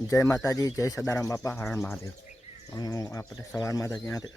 જય માતાજી, જય સદારામ બાપા હરણ મહાદેવ. આપણે સવારમાં તો ત્યાંથી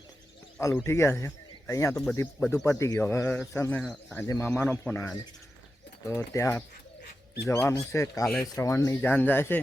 હાલ ઉઠી ગયા છે. અહીંયા તો બધી, બધું પતી ગયું. હવે છે ને સાંજે મામાનો ફોન આવ્યો તો ત્યાં જવાનું છે. કાલે શ્રવણની જાન જાય છે.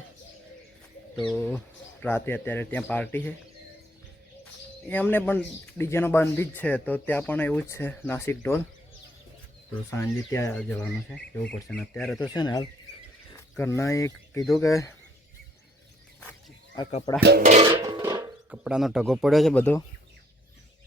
તો રાતે અત્યારે ત્યાં પાર્ટી છે. એમને પણ ડીજેનો બંધી જ છે. તો ત્યાં પણ એવું જ છે. નાસિક ઢોલ. તો સાંજે ત્યાં જવાનું છે. એવું પડશે ને અત્યારે તો છે ને હાલ ઘરના એક કીધું કે આ કપડા. કપડાનો ટગો પડ્યો છે બધો.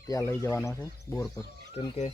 ત્યાં લઈ જવાનો છે બોર પર. કેમ કે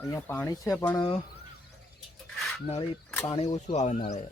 અહીંયા પાણી છે, પણ નળી, પાણી ઓછું આવે નળે.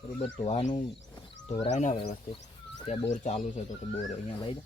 બરોબર, ધોવાનું ધોરાય ના વ્યવસ્થિત ત્યાં બોર ચાલુ છે તો બોર અહીંયા લઈ જાય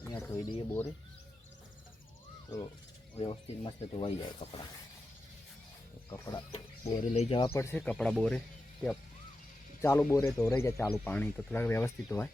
અહીંયા ધોઈ દઈએ બોરે. તો વ્યવસ્થિત મસ્ત ધોવાઈ જાય કપડાં. કપડાં બોરે લઈ જવા પડશે, કપડાં બોરે. ત્યાં ચાલુ બોરે ધોરાઈ જાય ચાલુ પાણી તો થોડાક વ્યવસ્થિત હોય.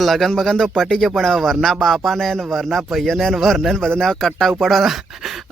લગન બગન તો પટી ગયો, પણ વરના બાપાને ને વરના ભાઈઓને ને વરને ને બધાને કટ્ટા ઉપાડવાના.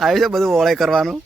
આવ્યું છે બધું ઓળે કરવાનું.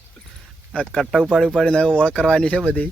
કટ્ટા ઉપાડી ઉપાડીને ઓળ કરવાની છે બધી.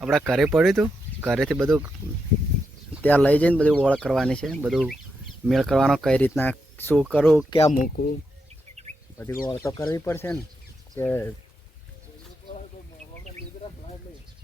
આપણા ઘરે પડ્યું હતું ઘરેથી બધું ત્યાં લઈ જઈને બધું ઓળ કરવાની છે. બધું મેળ કરવાનો કઈ રીતના, શું કરું, ક્યાં મૂકું? બધી ઓળ તો કરવી પડશે ને, કે અને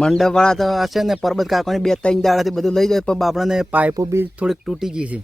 મંડપવાળા તો હશે ને, પરબત કાકોની બે ત્રણ દાડાથી બધું લઈ જાય, પણ આપણને પાઇપો બી થોડીક તૂટી ગઈ છે.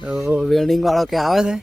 તો વેલ્ડિંગ વાળો કે આવે છે?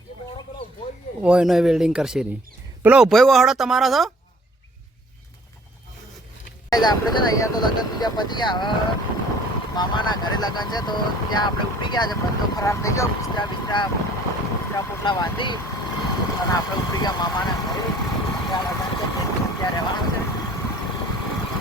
ઓ એનો વેલ્ડિંગ કરશે નહીં. પેલો ઊભો વહાડો તમારો છો આપણે છે ને અહીંયા તો લગ્ન બીજા પતી ગયા. મામાના ઘરે લગ્ન છે, તો ત્યાં આપણે ઊભી ગયા છે બધો ખરાબ થઈ ગયો બિસ્તરા બિસ્તરા બિસ્તરા પોટલા બાંધી અને આપણે ઊભી ગયા મામાના ઘરે ત્યાં લગ્ન છે ત્યાં રહેવાનું છે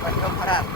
બધો ખરાબ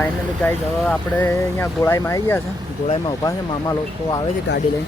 ફાઇનલી ગાઈઝ હવે આપણે અહીંયા ગોળાઈમાં આવી ગયા છે. ગોળાઈમાં ઊભા છે. મામા લોકો આવે છે ગાડી લઈને.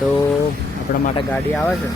તો આપણા માટે ગાડી આવે છે.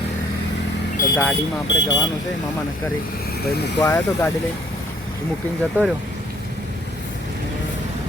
તો ગાડીમાં આપણે જવાનું છે. મામાને નક્કરી ભાઈ મૂકવા આવ્યો તો ગાડી લઈને. મૂકીને જતો રહ્યો.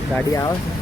ગાડી આવે છે.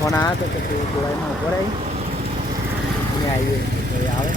ફોન આવ્યો હતો કે ગોળાઈમાં ઊભો રહી. આવીએ. ભાઈ આવે.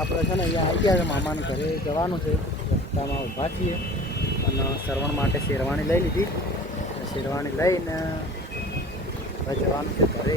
આપણે છે ને અહીંયા આવી ગયા છે. મામાને ઘરે જવાનું છે. રસ્તામાં ઊભા છીએ અને શ્રવણ માટે શેરવાણી લઈ લીધી. શેરવાણી લઈને હવે જવાનું છે ઘરે.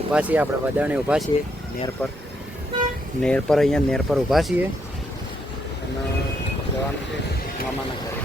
ઊભા છીએ આપણે વધારે ઊભા છીએ નેર પર. નેર પર, અહીંયા નેર પર ઊભા છીએ. અને જવાનું છે મામાના ઘરે.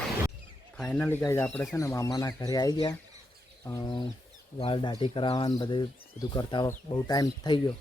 ફાઇનલી ગાઈઝ આપણે છે ને મામાના ઘરે આવી ગયા. વાળ દાઢી કરાવવાનું બધું બધું કરતા બહુ ટાઈમ થઈ ગયો.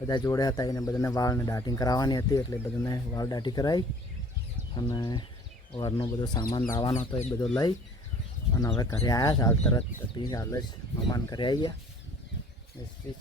બધા જોડે હતા એને બધાને વાળને દાઢી કરાવવાની હતી એટલે બધાને વાળ દાઢી કરાવી. અને વરનો બધો સામાન લાવવાનો હતો એ બધો લઈ અને હવે ઘરે આવ્યા છે. હાલ તરત હતી, હાલ જ મમાન ઘરે આવી ગયા.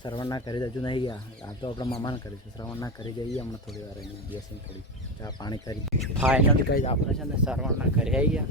શ્રવણના જ હજુ નહીં ગયા. હાલ તો આપણે મમાન છે. શ્રવણના ઘરે જઈએ હમણાં થોડી વાર બેસીને થોડી ચા પાણી કરી. ફાઇનલ કહી આપણે છે ને શ્રવણના ઘરે આવી ગયા.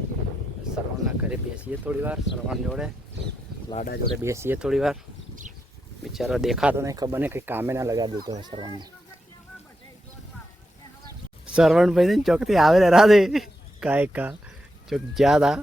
શ્રવણના ઘરે બેસીએ થોડી વાર, શ્રવણ જોડે, લાડા જોડે બેસીએ થોડી વાર. બિચારો દેખાતો નહીં, ખબર નહીં, કંઈ કામે ના લગાડી દીધો શ્રવણને. શ્રવણભાઈ ને ચોકથી આવે ને રાધે કાય કા. ચોક જ્યાં તા.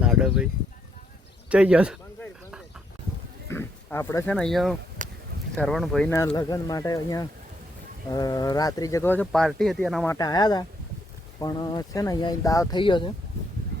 લાડો ભાઈ જોઈ ગયો આપણે છે ને અહીંયા શ્રવણભાઈના લગ્ન માટે અહીંયા રાત્રિ જગો છે, પાર્ટી હતી એના માટે આવ્યા હતા પણ છે ને અહીંયા દાવ થઈ ગયો છે.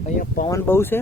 અહીંયા પવન બહુ છે.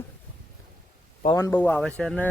પવન બહુ આવે છે અને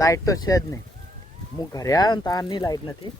લાઇટ તો છે જ નહીં. હું ઘરે આવ્યો ને તારની લાઇટ નથી.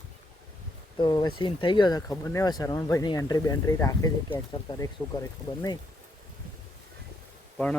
તો સીન થઈ ગયો છે, ખબર નહીં, હવે શરવણભાઈની એન્ટ્રી બેન્ટ્રી રાખે છે કેન્સલ કરે શું કરે ખબર નહીં. પણ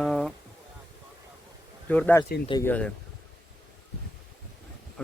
જોરદાર સીન થઈ ગયો છે.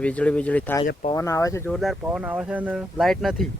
વીજળી વીજળી થાય છે, પવન આવે છે, જોરદાર પવન આવે છે અને લાઇટ નથી.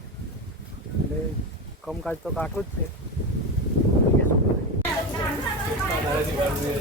એટલે કમકાજ તો કાઠું જ છે.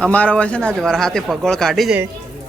અમારો હોય છે ને આજ વરહાથી પગોળ કાઢી છે.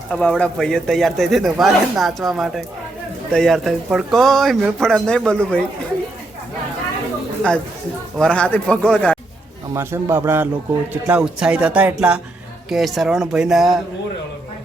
આ બાવડા ભાઈઓ તૈયાર થઈ જાય ઊભા નાચવા માટે. તૈયાર થઈ પણ કોઈ મેં પણ નહીં બોલું ભાઈ. આ વરહાતે પગોળ કાઢ અમારે છે ને બાબડા લોકો જેટલા ઉત્સાહિત હતા એટલા કે શ્રવણભાઈના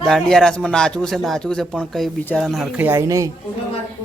દાંડિયા રાસમાં નાચવું છે નાચવું છે, પણ કંઈ બિચારાને હરખાઈ આવી નહીં.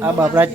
આ બાપડા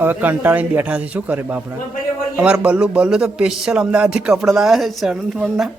હવે કંટાળીને બેઠા છે. શું કરે બાપડા અમારે બલ્લુ બલ્લુ તો સ્પેશિયલ અમદાવાદથી કપડાં લાવ્યા છે, શરણના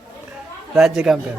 રાજ્ય કામ કરે.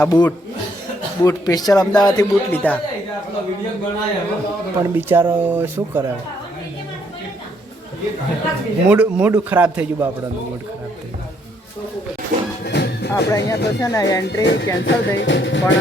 આ બૂટ. બૂટ સ્પેશિયલ અમદાવાદથી બૂટ લીધા. પણ બિચારો શું કરે? મૂડ મૂડ ખરાબ થઈ ગયું બાપડાનું મૂડ ખરાબ થઈ ગયું. આપણે અહીંયા તો છે ને એન્ટ્રી કેન્સલ થઈ. પણ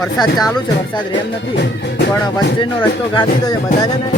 વરસાદ ચાલુ છે વરસાદ રેમ નથી. પણ વચ્ચેનો રસ્તો ગાડી દીધો છે બધા છે ને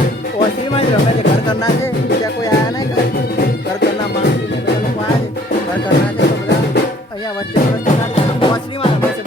ઓસીમાં જ રમે છે ઘર કરના છે બીજા કોઈ આયા નહીં ઘર. કરના માણસ ઘર કરના છે તો બધા અહીંયા વચ્ચેનો રસ્તો ગાડી ઓસરીમાં રમે છે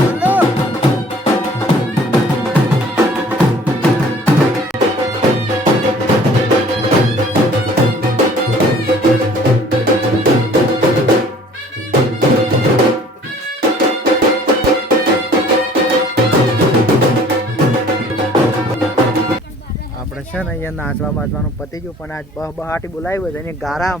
છે ને અહીંયા નાચવા બાચવાનું પતી ગયું પણ આજ બહ બહાટી બોલાવી છે એની ગારામ.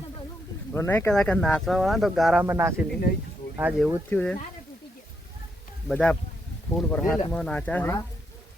નહીં કહેતા કે નાચવા વાળા તો ગારામાં નાચી લી આજ એવું જ થયું છે. બધા ફૂલ વરસાદમાં નાચ્યા છે.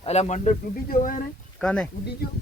અલા મંડળ તૂટી ગયો હોય ને? કને? તૂટી ગયો?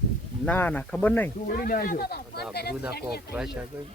ના ના ખબર નહીં. તું ઉડી ના આવ્યો બધા કોપરા છે તું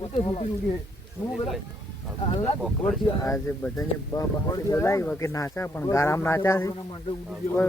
તો તૂટી ઉડી આજે બધાને બોલાવી કે નાચ્યા પણ ગારામ નાચ્યા છે.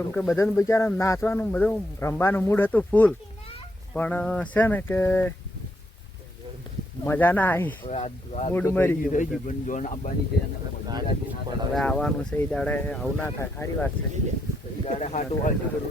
એમ કે બધાને બિચારા નાચવાનું બધું રમવાનું મૂડ હતું ફૂલ પણ છે ને કે મજા ના આવી. મૂડ મરી ગયું હવે આવવાનું છે એ દાડે આવું ના થાય. સારી વાત છે.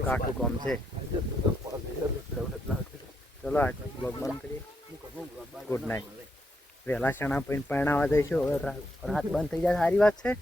કાઠું કામ છે. ચલો આજ બ્લોગ બંધ કરીએ. ગુડ નાઇટ વહેલા શણા પૈન પરણાવવા જઈશું. હવે રાત બંધ થઈ જાય, સારી વાત છે.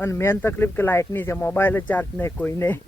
અને મેન તકલીફ કે લાઇટની છે મોબાઈલ ચાર્જ નહીં, કોઈ નહીં.